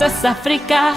Voz África.